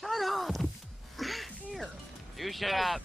Shut up. Here. You shut up.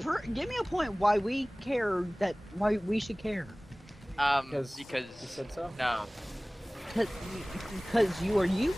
Per, give me a point why we care that why we should care. Um, Because because you said so. no. Because you are you.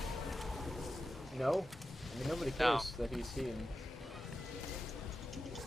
No, I mean nobody No. cares that he's here.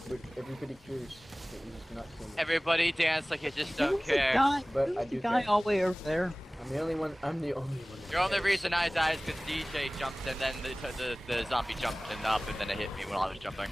But everybody cares that he's not human. Everybody dance like you just don't care. guy? But who's I the do guy care. all the way over there? I'm the only one. I'm the only one. that The only reason I died is because DJ jumped and then the, the the zombie jumped and up and then it hit me when I was jumping.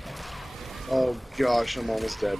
Oh gosh, I'm almost dead.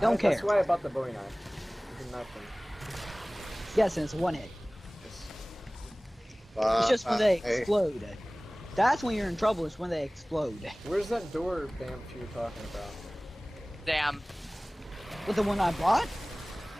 Don't I- care. That's why I bought the Bowie knife. I did nothing. Yes, and it's one hit. Just- It's just when they Uh, hey, explode. That's when you're in trouble. It's when they explode. Where's that door bamf you were talking about? Damn. With the one I bought?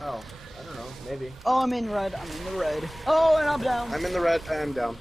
Oh, I don't know. Maybe. Oh, I'm in red. I'm in the red. Oh, and I'm down. I'm in the red. I'm down.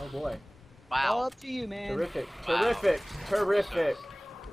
Oh boy. Wow. All Up to you, man. Terrific. Wow. Terrific. Terrific.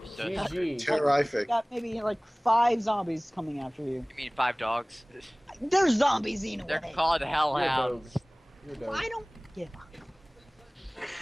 So- GG. Terrific. Got maybe like five zombies coming after you. You mean five dogs? There's zombies eating They're away. called You're hellhounds. dogs. You're dogs. I don't give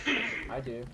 I do.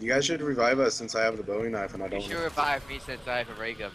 You guys should revive us since I have the Bowie knife and I don't. You should revive me since I have a ray gun.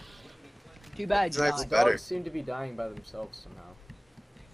Too bad you That's died. better. Dogs seem to be dying by themselves somehow.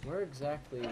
Where exactly?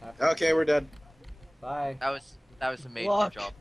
happened? Okay, we're dead. Bye. That was that was a major Look. job.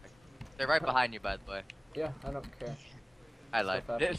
They're right behind you, by the way. Yeah, I don't care. I lied. Stuff This.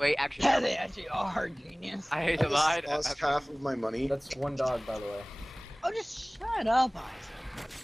Wait, actually, Yeah, they actually are genius. I hate I to lie. just lost half of my money. That's one dog, by the way. Oh, just shut up, Isaac.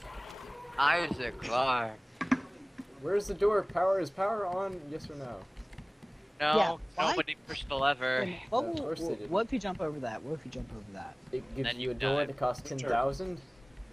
Isaac Clarke. Where's the door? Power is power on? Yes or no? No, Yeah, why? nobody pushed the lever. What, will- course what if you jump over that? What if you jump over that? It gives Then you you a door die. that costs 10,000?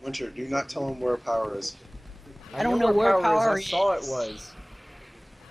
Winter, do not tell him where power is. I don't know where power is. I saw it was.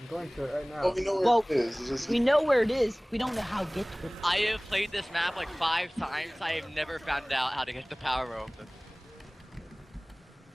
I'm going to it right now. Oh, we know where Well, it is. It's just- We know where it is. We don't know how to get to it. I have played this map like five times. I have never found out how to get the power open.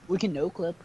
We can no clip.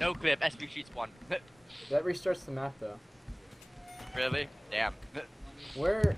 No clip. SB Sheets one. That restarts the map though. Really? Damn. Where?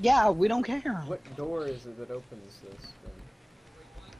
Yeah, we don't care. What door is it that opens this? Thing?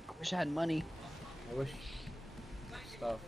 I wish I had money. I wish. Stuff.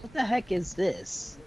What the heck is this?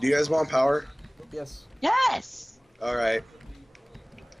Do you guys want power? Yes. Yes! All right.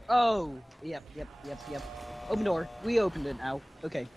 Oh, yep, yep, yep, yep. Open door. We opened it now. Okay.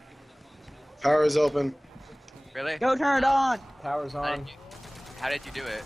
Power is open. Really? Go turn it on! Power's How on. did, you, how did you do it?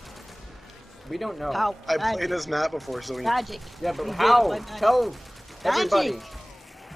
We don't know. How? I magic. played this map before, so we. Magic. Yeah, but We how? it by magic. Tell everybody. Magic.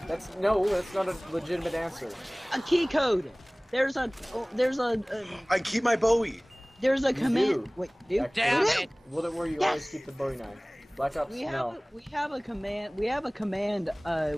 That's no. That's not a legitimate answer. A key code. There's a. Oh, there's a. a I keep my Bowie. there's a You command. do. Wait, do? Actually, Damn We it! Well, where you Yes. always keep the Bowie knife. Black Ops. We have. no. A, we have a command. We have a command. Uh,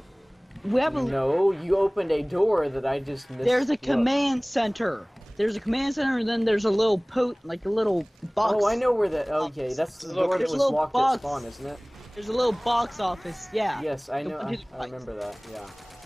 we have a. No, you opened a door that I just missed. There's a Look. command center. There's a command center, and then there's a little po like a little box. Oh, I know where that. Okay, that's the Look, door that there's a was little locked box. at spawn, isn't it? There's a little box office. Yeah. Yes, I know. I, I remember that. Yeah,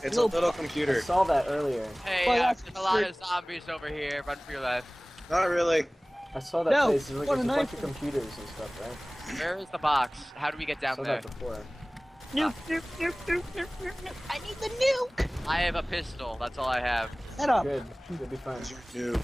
It's a Little little I computer. saw that earlier. Hey, Well, uh, that's there's a lot of zombies over here. Run for your life. Not really. I saw that No, place. There's like a a bunch of computers and stuff, right? Where is the box? How do we get I down saw there? that before. Nuke, nuke, nuke, nuke, nuke, nuke, nuke. I need the nuke. I have a pistol. That's all I have. Set up. Good. You'll be fine. Two,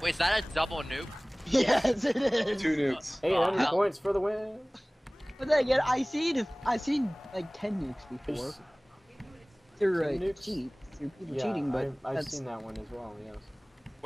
Wait, is that a double nuke? Yes, it is. two nukes. 800 hell. points for the win. But then again, I seen I seen like ten nukes before. Through uh, 10 nukes? cheat, through people Yeah, cheating, but I've, I've seen that one as well. Yes.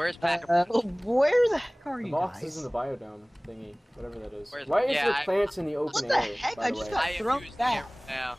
Where's Uh, Pack? uh, where the heck are The you box guys? is in the biodome thingy, whatever that is. Where's- Why is yeah, there I- plants in the open What the heck? By I just way? got thrown using down. now.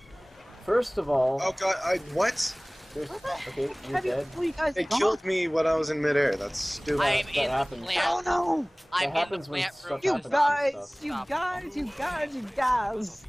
First of all, Oh god, I what? there's okay, you're Have you, dead. were you guys It gone? killed me when I was in midair. That's stupid. I'm that in happens. the plant. Oh no! I'm in the happens when plant stuff room. You guys, you guys, you guys, you guys.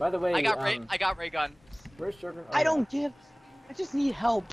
By the way, I got um, ray. I got ray gun. where's Juggernaut? I don't give. I just need help.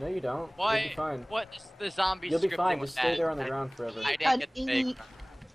No, you don't. You'll be fine. What? The zombie. You'll be fine. Just stay that. there on the I- ground forever. I didn't get the eat- ray.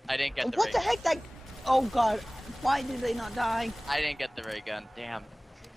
I didn't get the what ray. the heck? That. Oh god. Why did they not die? I didn't get the ray gun. Damn.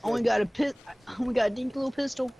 I only got a pit. I only got a dink little pistol.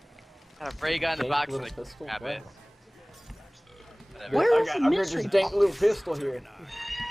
Got a ray gun in the box. little Like, pistol? grab Wow. it. Whatever. Where I is got, the I got mystery this dank little pistol here.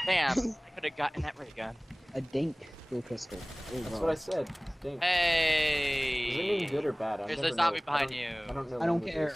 Damn. I could have gotten that ray gun. A dink little pistol. That's what I said. Dank. Does it mean good or bad? I There's a zombie know. Behind don't- you. I don't know. I don't care.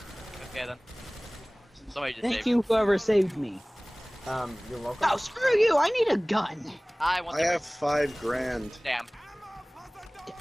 Okay then. Somebody just Thank saved you, whoever saved me. Um, you're welcome. Oh, screw you! I need a gun. I want I the have five grand. damn.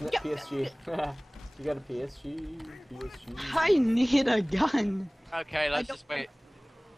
Yeah. PSG. you got a PSG. PSG. I need a gun. Okay, let's just wait.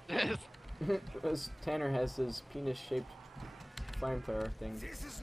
As Tanner has his penis-shaped flamethrower thing.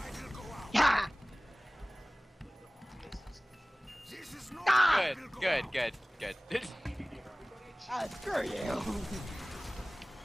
good, good, good, good. ah, screw you.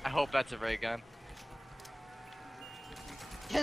I hope that's a ray gun.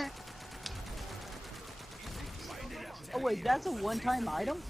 oh wait, that's a one-time item.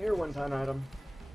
Your one-time item.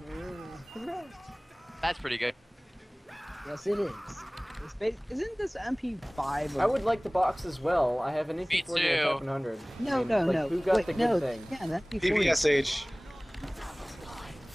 Mm. That's pretty good. Yes, it is. It's Isn't this MP5? Or... I would like the box as well. I have an MP40 and 700. No, I mean, no, like, no. Who got Wait, the good no. thing? Yeah, that'd be PPSH.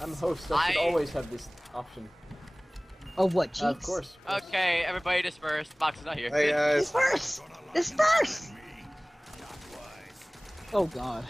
I'm host. I should always have this option. Oh, what? Cheeks? Uh, of course. of course. Okay, everybody disperse. Box is not here. Hey guys. Disperse! Disperse! Oh god.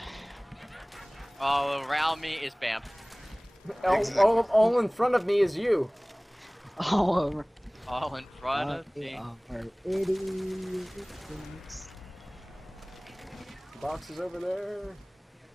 All around me is Bamf. All, Exactly. all, all in front of me is you. All over. All in front of me. are idiots. The box is over there.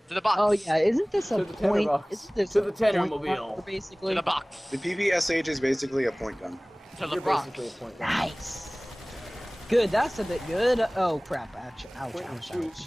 To the box. Oh yeah, isn't this a To the point? box. Isn't this To a the tenor point mobile. marker, To basically? the box. The PPSH is basically a point gun. To the You're box. basically a point guard. Nice. Good, that's a bit good. Oh crap! Ouch! Ouch! Point and Ouch! ouch.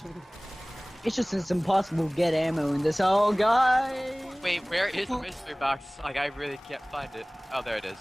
It's just it's impossible to get ammo in this. Oh guys! Wait, where is the mystery box? Like, I really can't find it. Oh, there it is.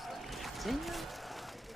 It's?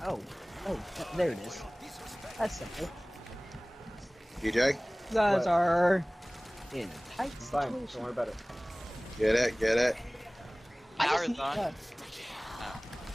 Oh, oh, there it is. That's simple. DJ, You guys What? are in a tight Fine. situation. Don't worry about it. get it, get it. I just Power's need, on. uh,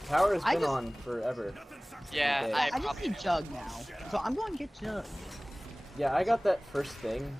Power has I been just- on forever. Yeah, I I just need Jug now, so I'm going to get Jug. Yeah, I got that first thing.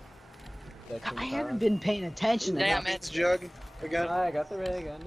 That I haven't power. been paying attention. Damn enough. it. It's jug again. I got the ray gun.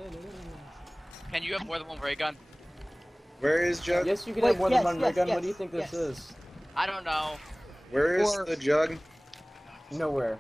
Can you have more than one ray gun? Where is jug? Yes, you can Wait, have more yes, than one ray gun. yes, what do you think this is? I don't know. Where is Or- the jug? Nowhere.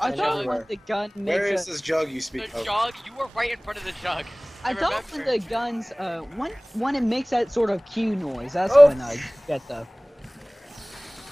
I thought everywhere. when the gun Where makes is a, this jug you The speak of? jug, you were right in front of the jug. I thought when remember. the guns, uh, when when it makes that sort of cue noise, that's Oh. when I get the.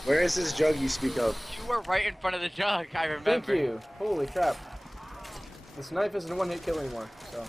Where is this jug you speak of? You were right in front of the jug, I remember. Thank you. Holy crap. This knife isn't a one-hit kill anymore, so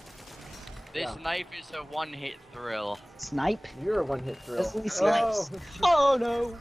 This Yeah. knife is a one-hit thrill. Snipe? you're a one-hit thrill. Oh. Oh no!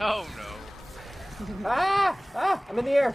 Oh no. Ah! Ah! I'm in the air.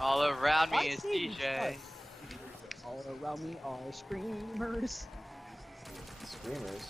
All around me I is. DJ. All around me are screamers. Screamers.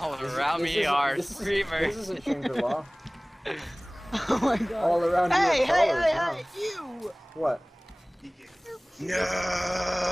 All around this me are this is- screamers. This isn't Shangri-La. Oh my god. All around you hey, are hey, hey, huh? hey, you! What? No!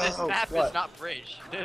This map what? is not bridge.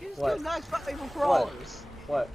You just What? do nice fighting for crawlers. What?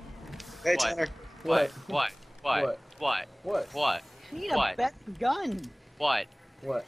Hey What? Tanner. what? What? What? What? What? What? What? What? You need a What? better gun. What? What?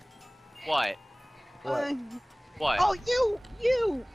What? What? Uh, What? oh, you! You!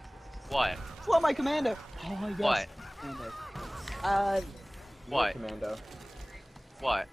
What? Flow my commander. Oh, yes. What? Commander. Uh, What? Commando. What?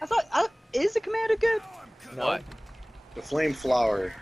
I thought, uh, is the commander good? No. What? The flame flower.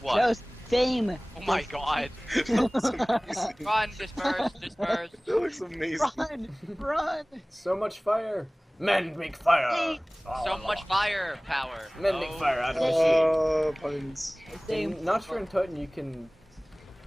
What? Just same. Oh my god. Run, disperse, disperse. That looks amazing. Run! Run! So much fire. Men make fire. Hey. Ah, so much fire power. Men make Oh. fire out of machine. Oh, puns. Same. In Not sure in Titan you can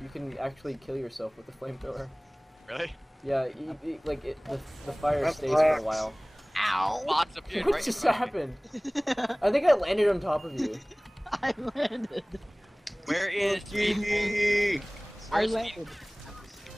you can actually kill yourself with the flamethrower. Really? Yeah, you, you- like it, the, the fire That's stays for a while. Ow! Box appeared What right just front of me. happened? I think I landed on top of you. I landed. Where is Speed? Yee. I Where's Speed? landed.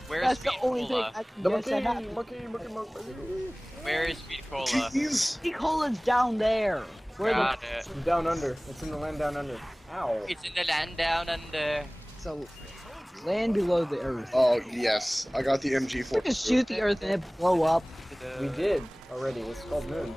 Where's That's Speed the only thing I can guess monkey, monkey, monkey, monkey. Where is Speed Cola? Jeez. Speed Cola's down there. Where Got the it. Down under. It's in the land down under. Ow. It's in the land down under. so land below the earth. Oh yes, I got the MG4. just shoot the earth and it blow up. We did already. It's called Moon.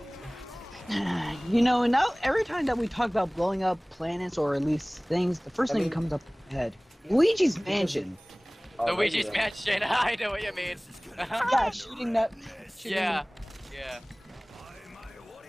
You know, now every time that we talk about blowing up planets or at least things, the first I thing mean- that comes up in my head, Luigi's Mansion. Oh, oh, Luigi's yeah. Mansion. I know what you mean. Yeah, shooting that. Shooting yeah. Yeah.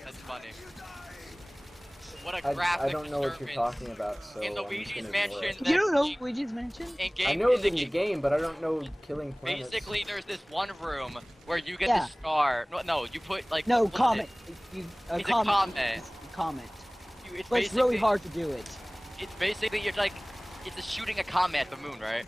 That's funny. What a I, graphic I don't know what you're talking about, so In the I'm Luigi's Mansion, it. You don't know That's- Luigi's Mansion? In game, I know it's in the the game, but I don't know killing planets. Basically, there's this one room where you get Yeah. the star. No, no, you put like No, what is comment. it? You, a It's a comment. comment. It's a. You, it's But it's really hard to do it. It's basically you're like, it's a shooting a comet at the moon, right?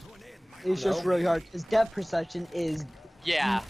It's just really hard because depth perception is Yeah.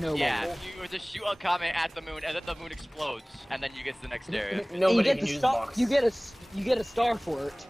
no, no Yeah, level. you just shoot a comet at the moon, and then the moon explodes, and then you get to the next area. And you Nobody get can use star. box. You get a s- you get a star for it.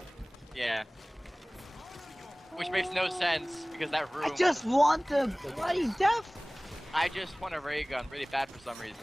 Yeah. Which makes no sense because that room. I just want the bloody depth. I just want a ray gun really bad for some reason.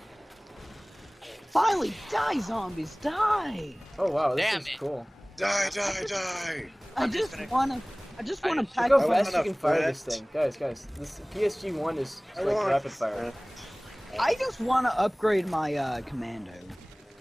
Finally, die zombies, die! Oh wow, this Damn is it. cool. Die, die, die! I I'm just just gonna- wanna, I just I wanna just- pack. Look how fast you can fire this thing, guys. Guys, this PSG one is like rapid fire. I just wanna upgrade my uh, commando.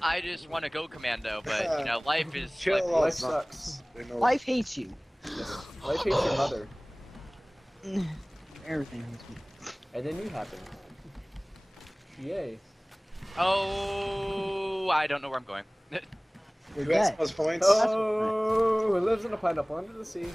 I just want to go commando, but you know, life is Kill like, all life zombies. sucks. Life hates you. Yes. Life hates your mother, Everything hates me. and then you happen. Yay. Oh, I don't know where I'm going. You're You got dead. most points? Oh, it lives in a pineapple under the sea.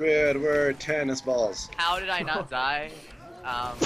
Squidward, tennis balls. How did I not die? Um,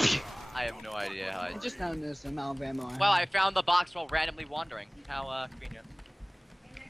I have no idea how I. I just found this amount of ammo. Well, I found the box while randomly wandering. How uh, convenient.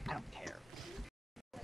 I don't care.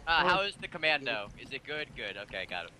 Uh, how is the commando? Is it good? Good. Okay, got it.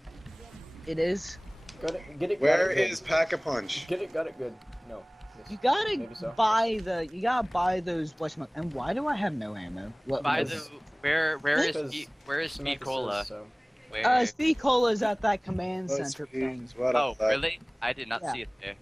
It is. Got it. Get it. got Where it Pack a Punch? Get it. Got it. Good. No. Yes. You gotta so. buy the. You gotta buy those. What's and why do I have no ammo? What? By what the is- where where is Because Speed, where is Samantha Speed Cola? so. Where? Uh, Speed Cola's at that command Oh, center thing. what oh, that? really? I did not Yeah. see it there.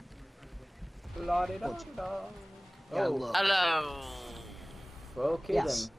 La-di-da-da. Oh, look. Hello. okay Yes.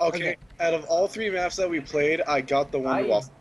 Okay, Okay. out of all three maps that we played, I got the one I- waffle.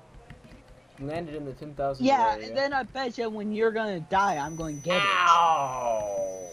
then. Landed in the 10,000 Yeah, area. and then I bet you when you're gonna die, I'm going to get it. Ow!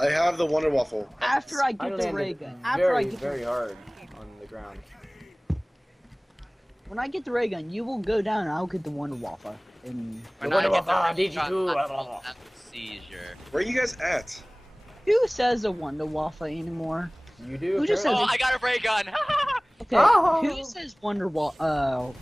I have the Wonder Waffle. After I I get the ray gun. After very, I get very the, hard on the ground. When I get the ray gun, you will go down and I'll get the Wonder Waffle. And When The I Wonder get the Waffle, did you do- I will have a seizure. Where are you guys at? who says a Wonder Waffle anymore? You do. Who just apparently. Oh, I got a ray gun. Okay, Oh. who says Wonder Waffle? Uh,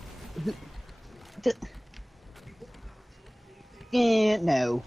who- eh, no.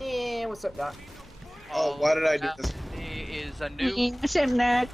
Eh, what's up, Doc? Oh, why did I do this? Is a new. Same neck.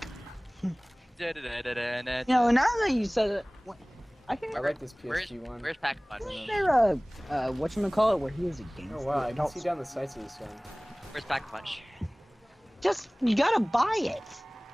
Know, now that you said it, what- I can't. I remember. like this Where's PSG one. Where's Pack Punch? Wasn't there a uh, it where he was a gangster? Oh wow, I can Don't- see down the sights of this gun. Where's Pack Punch? Just you gotta buy it.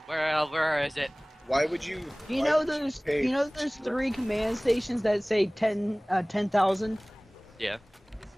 Where uh, where is it? Why would you? You know would those pay you know those three command stations that say 10 uh, 10,000?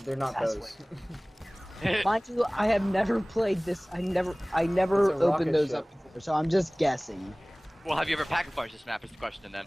They're not That's those. Mind you, I have never played this. I never I never It's a rocket opened those ship. up before, so I'm just guessing. well, have you ever Pack Punch this map? Is the question then.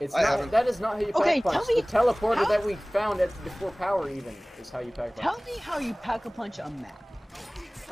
It's I not. haven't- That is not how you pack Okay, punch. tell me- the teleporter how- that we found at before power even is how you pack a punch. Tell me how you pack a punch a map.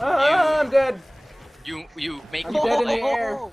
Ah, I'm dead. You you make I'm dead in the air.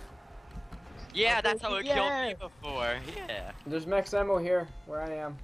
Yeah, that's how it killed me before. Yeah. There's max ammo here where I am.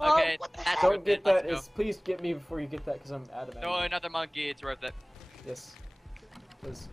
Oh, Okay, what the that's? Don't get Let's that. please get me before you get that because I'm out of ammo. No, another monkey. It's worth it. Yes. Please.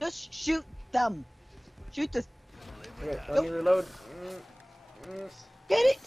Just shoot them. Shoot the. Okay, let me reload. Mm. Get it.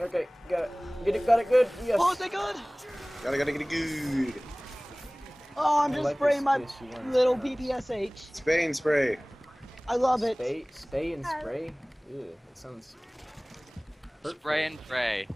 Okay, got it. Get it, got it good. Yes. Oh, is that good? Gotta gotta get it good. Oh, I'm I just like spraying my little PPSH. Spay and spray. I love it. Spay, spay and spray. Ew, that sounds. hurtful. Spray and spray.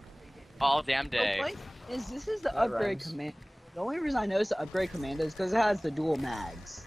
All damn The day. point is, this is the That upgrade rhymes. command. The only reason I know it's the upgrade command is because it has the dual mags.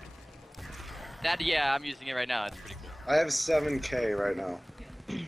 That yeah, I'm using it right now. It's pretty cool. I have 7k right now.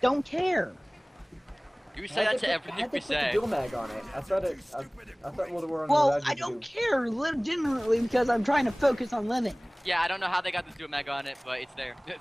Don't care. You I say that to put- I everything had we to put the say. dual mag on it. I thought it. I, I thought World War One Well, I don't do. care legitimately because I'm trying to focus on living. Yeah, I don't know how they got the dual mag on it, but it's there.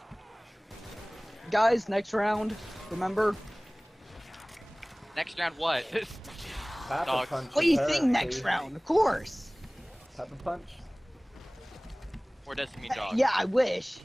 Guys, next round, remember? Next round, what? Papa Dogs. punch. What do you think apparently. next round? Of course. Papa punch. or does he mean dogs? Yeah, I wish.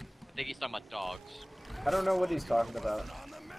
I think he's talking about dogs. I don't know what he's talking about.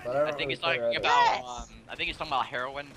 But I, don't I think really he's talking about. Yes. Um, I think he's talking about heroin.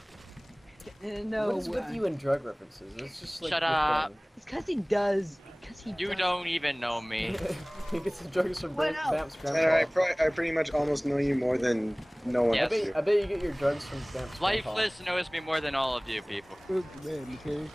No, what is with you and drug references? It's just like Shut up. thing. It's because he does. Because he. You does. don't even know me. he gets the drugs from Why Bam- not? Bam's Tanner, I, I pretty much almost know you more than no one I Yes. else. bet. I bet you get your drugs from Bam's grandpa. Lifeless knows me more than all of you people. Man, okay?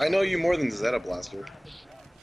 I know you more than Zeta Blaster.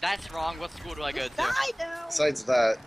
That's wrong. What school do I go to? die now. Besides that,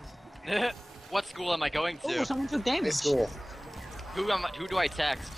what school am I going Oh, to? someone took damage. high school, Who am I, Who do I text?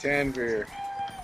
Tanvir.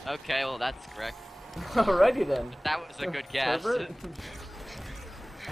Okay, well that's correct. Alrighty then. That was a good guess. Pervert.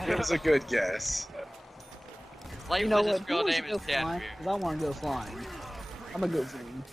It was a good guess. Lifeless You know what? real Who wants name to go is flying? Tanvir. Because I want to go flying. I'm gonna go flying.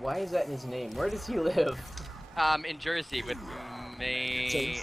Why is that in his name? Where does he live? Um, in Jersey with me. Jersey.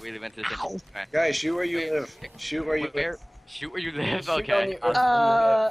We went to the Ow. same. Guys, shoot where you Wait, live. Shoot where you Where? live. Shoot where you live. Okay. Uh,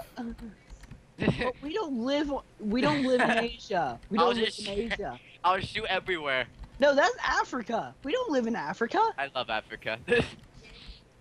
but we don't live. We don't live in Asia. We don't live in Asia. I'll shoot everywhere. No, that's Africa. We don't live in Africa. I love Africa. And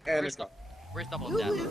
Where's it's the- Where's double You